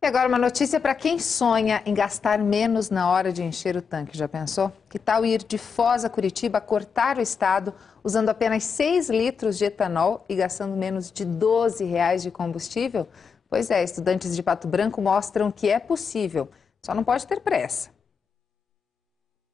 E agora uma notícia para quem sonha em gastar menos na hora de encher o tanque. Já pensou? Que tal ir de Foz a Curitiba, cortar o estado, usando apenas 6 litros de etanol e gastando menos de 12 reais de combustível? Pois é, estudantes de Pato Branco mostram que é possível, só não pode ter pressa.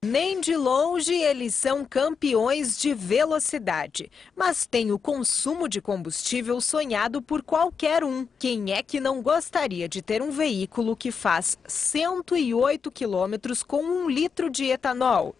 Nem de longe eles são campeões de velocidade, mas tem o consumo de combustível sonhado por qualquer um. Quem é que não gostaria de ter um veículo que faz 108 quilômetros com um litro de etanol?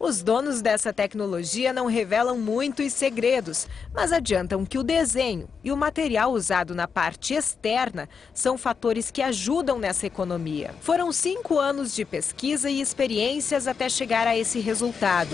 Os donos dessa tecnologia não revelam muitos segredos, mas adiantam que o desenho e o material usado na parte externa são fatores que ajudam nessa economia. Foram cinco anos de pesquisa e experiências até chegar a esse resultado.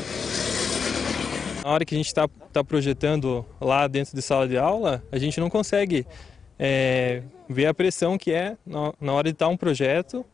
Na hora que a gente está tá projetando lá dentro de sala de aula, a gente não consegue é, ver a pressão que é na, na hora de estar um projeto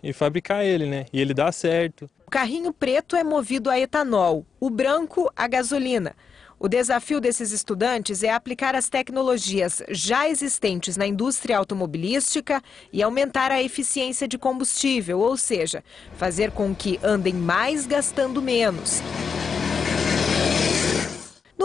e fabricar ele, né? E ele dá certo. O carrinho preto é movido a etanol, o branco a gasolina. O desafio desses estudantes é aplicar as tecnologias já existentes na indústria automobilística e aumentar a eficiência de combustível, ou seja, fazer com que andem mais gastando menos.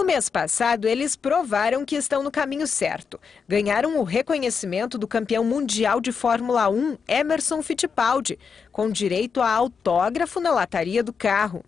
No mês passado, eles provaram que estão no caminho certo. Ganharam o reconhecimento do campeão mundial de Fórmula 1, Emerson Fittipaldi, com direito a autógrafo na lataria do carro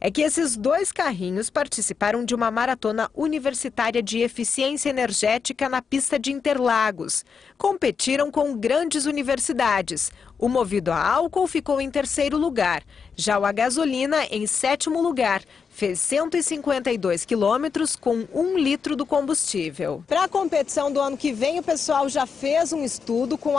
é que esses dois carrinhos participaram de uma maratona universitária de eficiência energética na pista de Interlagos. Competiram com grandes universidades. O movido a álcool ficou em terceiro lugar, já o a gasolina em sétimo lugar. Fez 152 quilômetros com um litro do combustível. Para a competição do ano que vem, o pessoal já fez um estudo com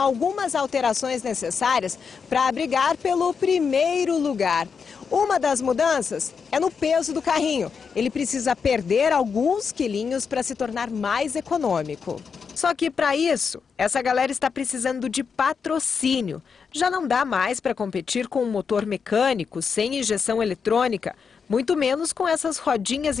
algumas alterações necessárias para brigar pelo primeiro lugar. Uma das mudanças é no peso do carrinho. Ele precisa perder alguns quilinhos para se tornar mais econômico. Só que para isso, essa galera está precisando de patrocínio. Já não dá mais para competir com um motor mecânico sem injeção eletrônica, muito menos com essas rodinhas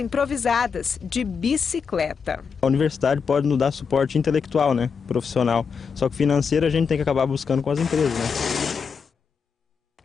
improvisadas de bicicleta. A universidade pode nos dar suporte intelectual, né, profissional. Só que financeiro a gente tem que acabar buscando com as empresas, né?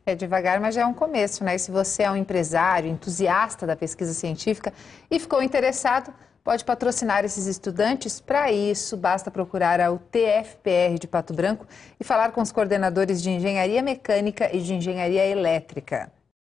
É devagar, mas já é um começo, né? E se você é um empresário, entusiasta da pesquisa científica e ficou interessado, pode patrocinar esses estudantes. Para isso, basta procurar a UTFPR de Pato Branco e falar com os coordenadores de engenharia mecânica e de engenharia elétrica.